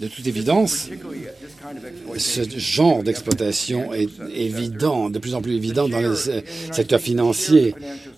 De toute évidence, ce genre d'exploitation est évident, de plus en plus évident dans le secteur financier.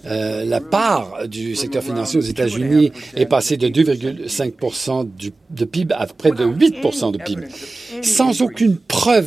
Euh, la part du secteur financier aux États-Unis est passée de 2,5% de PIB à près de 8% de PIB, sans aucune preuve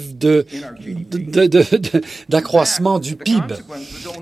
d'accroissement du PIB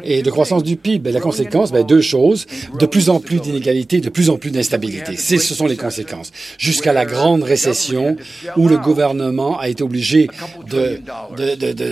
et de croissance du PIB. La conséquence, ben, deux choses, de plus en plus d'inégalités, de plus en plus d'instabilité. Ce sont les conséquences. Jusqu'à la grande récession où le gouvernement a été obligé de,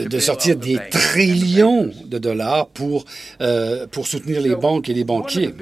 de, sortir des trillions de dollars pour, euh, pour soutenir les banques et les banquiers.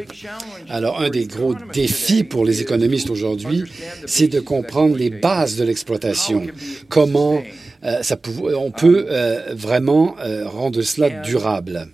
Alors, un des gros défis pour les économistes aujourd'hui, c'est de comprendre les bases de l'exploitation. Comment euh, ça on peut euh, vraiment rendre cela durable.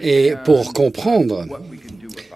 Et pour comprendre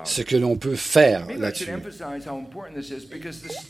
ce que l'on peut faire là-dessus.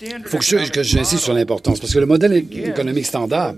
Il faut que j'insiste sur l'importance, parce que le modèle économique standard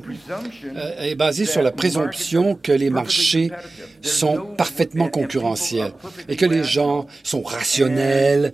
euh, est basé sur la présomption que les marchés sont parfaitement concurrentiels et que les gens sont rationnels,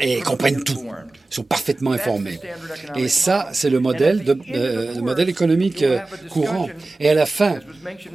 et comprennent tout, sont parfaitement informés. Et ça, c'est le modèle, de, euh, le modèle économique euh, courant. Et à la fin,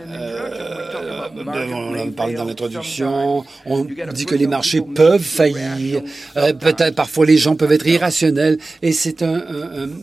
euh, on en parlé dans l'introduction, on dit que les marchés peuvent faillir, peut-être parfois les gens peuvent être irrationnels, et c'est un,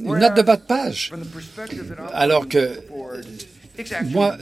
une note de bas de page. Alors que moi,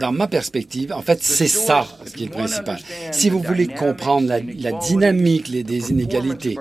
dans ma perspective, en fait, c'est ça ce qui est le principal. Si vous voulez comprendre la, dynamique des inégalités,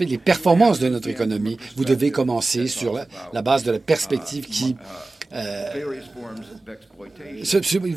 les performances de notre économie, vous devez commencer sur la base de la perspective qui euh,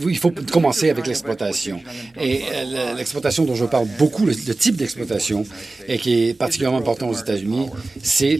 il faut commencer avec l'exploitation. Et euh, l'exploitation dont je parle beaucoup, le, type d'exploitation, et qui est particulièrement important aux États-Unis, c'est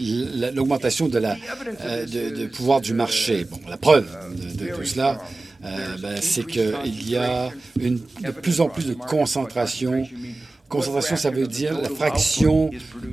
l'augmentation de la euh, de, pouvoir du marché. Bon, la preuve de, tout cela, ben, c'est qu'il y a une, de plus en plus de concentration Concentration, ça veut dire la fraction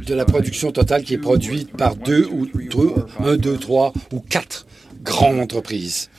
de la production totale qui est produite par deux ou un, deux, trois ou quatre grandes entreprises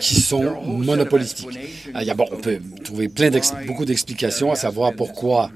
qui sont monopolistiques. Ah, il y a, bon, on peut trouver plein beaucoup d'explications à savoir pourquoi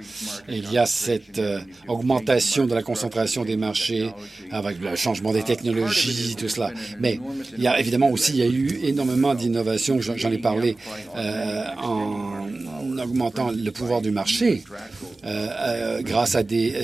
il y a cette euh, augmentation de la concentration des marchés avec le changement des technologies, tout cela. Mais il y a évidemment aussi, il y a eu énormément d'innovations, j'en ai parlé, euh, en augmentant le pouvoir du marché euh, grâce à des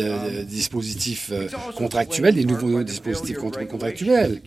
dispositifs contractuels, des nouveaux dispositifs contractuels.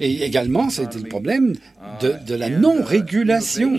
Et également, c'était le problème de, la non-régulation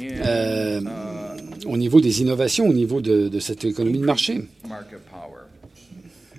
euh, au niveau des innovations, au niveau de, cette économie de marché.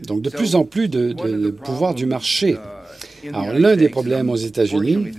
Donc de plus en plus de pouvoir du marché. Alors l'un des problèmes aux États-Unis,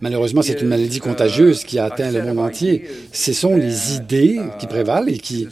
Malheureusement, c'est une maladie contagieuse qui a atteint le monde entier. Ce sont les idées qui prévalent et qui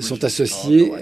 sont associées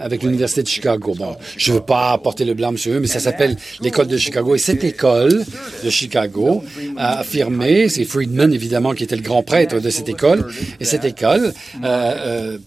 avec l'Université de Chicago. Bon, je ne veux pas porter le blâme sur eux, mais ça s'appelle l'école de Chicago. Et cette école de Chicago a affirmé, c'est Friedman évidemment qui était le grand prêtre de cette école, et cette école euh, euh,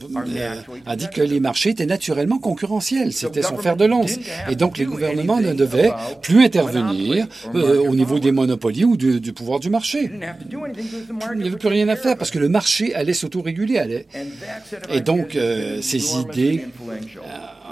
a dit que les marchés étaient naturellement concurrentiels. C'était son fer de lance. Et donc les gouvernements ne devaient plus intervenir euh, au niveau des monopolies ou du, pouvoir du marché. Il n'y avait plus rien à faire parce que le marché allait s'autoréguler. Et donc, euh, ces idées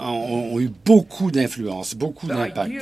ont, eu beaucoup d'influence, beaucoup d'impact.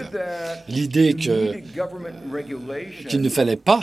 L'idée qu'il ne fallait pas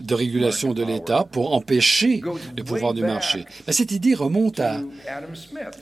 de régulation de l'État pour empêcher le pouvoir du marché. Ben, cette idée remonte à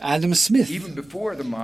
Adam Smith,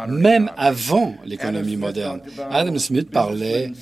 même avant l'économie moderne. Adam Smith parlait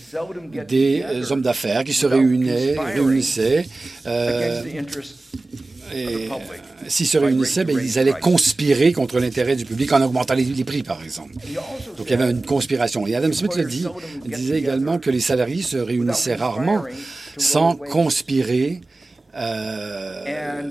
des hommes d'affaires qui se réunissaient, réunissaient euh, et s'ils se réunissaient, ben, ils allaient conspirer contre l'intérêt du public en augmentant les, prix, par exemple. Donc, il y avait une conspiration. Et Adam Smith le dit, il disait également que les salariés se réunissaient rarement sans conspirer. Euh,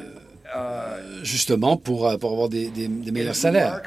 euh, justement pour, euh, pour avoir des, meilleurs salaires.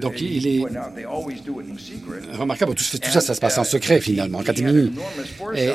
Donc, il est remarquable. Tout, ça, ça se passe en secret, finalement, en catimini. Et,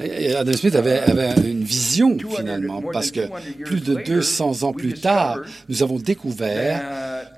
et, Adam Smith avait, avait, une vision, finalement, parce que plus de 200 ans plus tard, nous avons découvert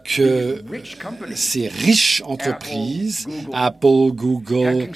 que ces riches entreprises, Apple, Google,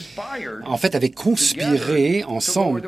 en fait, avaient conspiré ensemble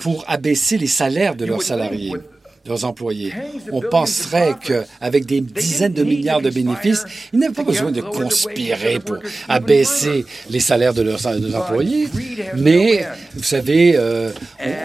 pour abaisser les salaires de leurs salariés leurs employés. On penserait qu'avec des dizaines de milliards de bénéfices, ils n'avaient pas besoin de conspirer pour abaisser les salaires de leurs, employés. Mais, vous savez, euh,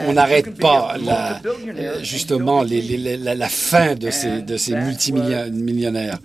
on n'arrête pas la, euh, justement la, fin de ces, de ces multimillionnaires.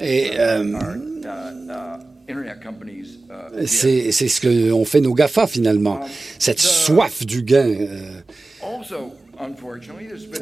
Et euh, c'est ce que fait nos GAFA finalement, cette soif du gain.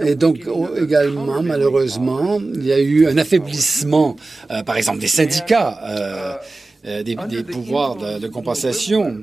Et donc, également, malheureusement, il y a eu un affaiblissement, euh, par exemple, des syndicats. Euh, euh, des, pouvoirs de, compensation.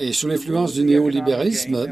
Et sous l'influence du néolibéralisme,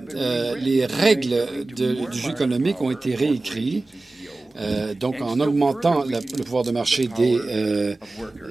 les règles du jeu économique ont été réécrites. Donc, en augmentant le pouvoir de marché des,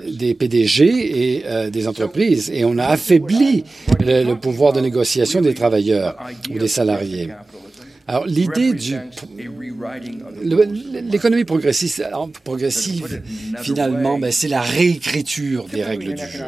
des PDG et des entreprises, et on a affaibli le pouvoir de négociation des travailleurs ou des salariés. Alors, l'idée du... L'économie progressive, progressive, finalement, ben, c'est la réécriture des règles du jeu.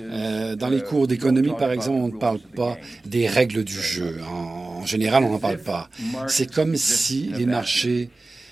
Euh, dans les cours d'économie, par exemple, on ne parle pas des règles du jeu. En, général, on n'en parle pas. C'est comme si les marchés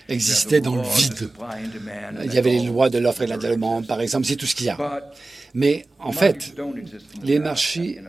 existaient dans le vide. Il y avait les lois de l'offre et de la demande, par exemple, c'est tout ce qu'il y a. Mais en fait, les marchés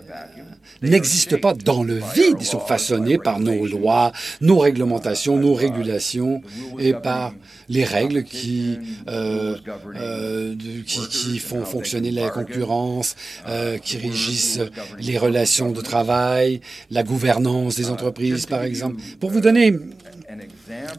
n'existent pas dans le vide. Ils sont façonnés par nos lois, nos réglementations, nos régulations et par les règles qui, euh, euh, qui, font fonctionner la concurrence, euh, qui régissent les relations de travail, la gouvernance des entreprises, par exemple. Pour vous donner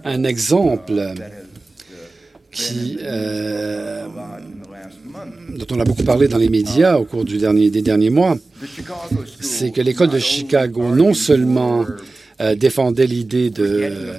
un exemple qui, dont on a beaucoup parlé dans les médias au cours des derniers mois, c'est que l'école de Chicago non seulement euh, défendait l'idée euh,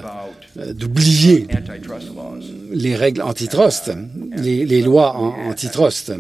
d'oublier les règles antitrust, les lois antitrust,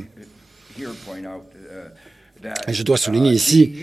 je dois souligner ici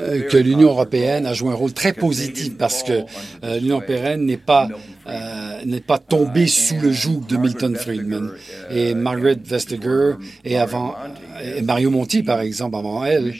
euh, que l'Union européenne a joué un rôle très positif parce que euh, l'Union européenne n'est pas, euh, pas tombée sous le joug de Milton Friedman. Et Margaret Vestager et avant et Mario Monti, par exemple, avant elle,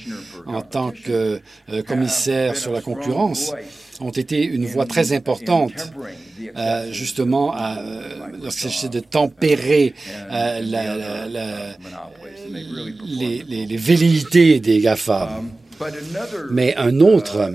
en tant que commissaire sur la concurrence, ont été une voix très importante, justement, lorsqu'il s'agit de tempérer la, les, les, velléités des GAFA. Mais un autre,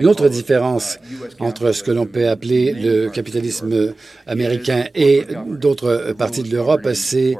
une autre différence entre ce que l'on peut appeler le capitalisme américain et d'autres parties de l'Europe, c'est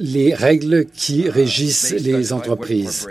les règles qui régissent les entreprises.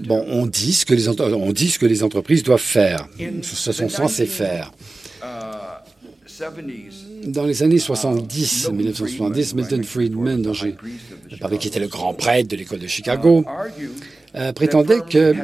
Bon, on dit ce que les, on dit ce que les entreprises doivent faire. Ce sont censées faire. Dans les années 70, 1970, Milton Friedman, dont j'ai parlé, qui était le grand prêtre de l'école de Chicago, euh, prétendait que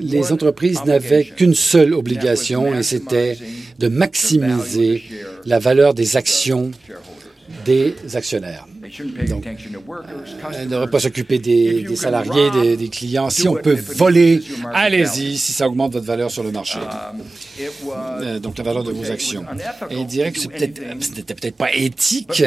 les entreprises n'avaient qu'une seule obligation, et c'était de maximiser la valeur des actions des actionnaires. Donc, elle ne devrait pas s'occuper des, salariés, des, clients. Si on peut voler, allez-y, si ça augmente votre valeur sur le marché. Euh, donc, la valeur de vos actions. Et il dirait que ce n'était peut-être pas éthique,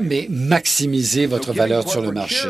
mais maximiser votre valeur sur le marché.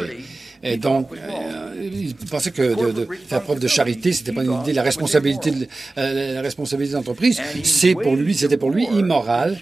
Et donc, euh, il pensait que de, faire preuve de charité, c'était pas une idée. La responsabilité, de, euh, la responsabilité de l'entreprise, c'est pour lui, c'était pour lui immoral.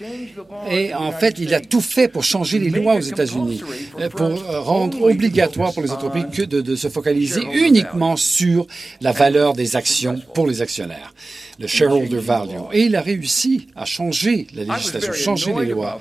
Et en fait, il a tout fait pour changer les lois aux États-Unis, euh, pour rendre obligatoire pour les entreprises que de, de se focaliser uniquement sur la valeur des actions pour les actionnaires le shareholder value. Et il a réussi à changer la législation, changer les lois.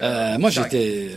Euh, moi, j'étais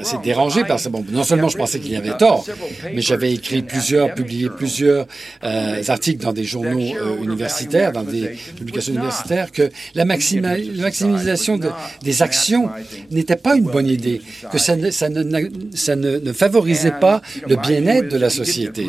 assez dérangé par ça. Bon, non seulement je pensais qu'il y avait tort, mais j'avais écrit plusieurs, publié plusieurs euh, articles dans des journaux euh, universitaires, dans des publications universitaires, que la, maximisation de, des actions n'était pas une bonne idée, que ça ne, ça ne, ça ne, favorisait pas le bien-être de la société.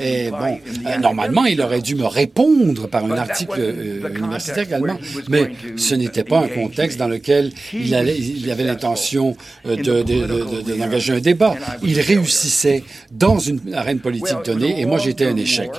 Et bon, normalement, il aurait dû me répondre par un article euh, universitaire également, mais ce n'était pas un contexte dans lequel il, avait l'intention euh, d'engager un débat. Il réussissait dans une arène politique donnée, et moi, j'étais un échec.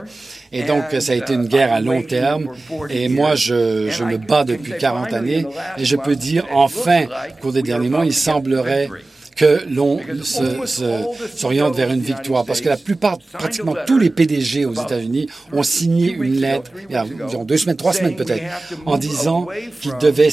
Et donc, ça a été une guerre à long terme. Et moi, je, je me bats depuis 40 années. Et je peux dire, enfin, au cours des derniers mois, il semblerait que l'on s'oriente vers une victoire. Parce que la plupart, pratiquement tous les PDG aux États-Unis ont signé une lettre, il y a deux semaines, trois semaines peut-être, en disant qu'ils devaient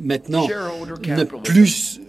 maintenant ne plus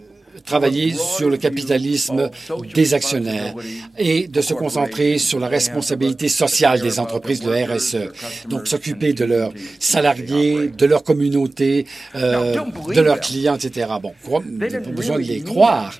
travailler sur le capitalisme des actionnaires et de se concentrer sur la responsabilité sociale des entreprises, le RSE. Donc s'occuper de leurs salariés, de leur communauté, euh, de leurs clients, etc. Bon, pas besoin de les croire.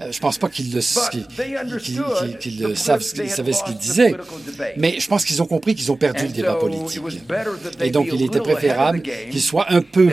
Euh, je pense pas qu'ils le, savent, savaient ce qu'ils disaient, mais je pense qu'ils ont compris qu'ils ont perdu le débat politique. Et donc, il était préférable qu'ils soient un peu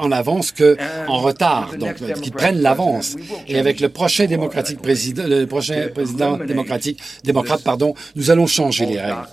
en, avance qu'en retard, donc qu'ils prennent l'avance. Et avec le prochain démocratique président, le prochain président démocratique, démocrate, pardon, nous allons changer les règles.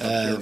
Euh,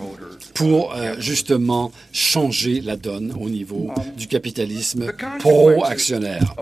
pour euh, justement changer la donne au niveau du capitalisme pro-actionnaire.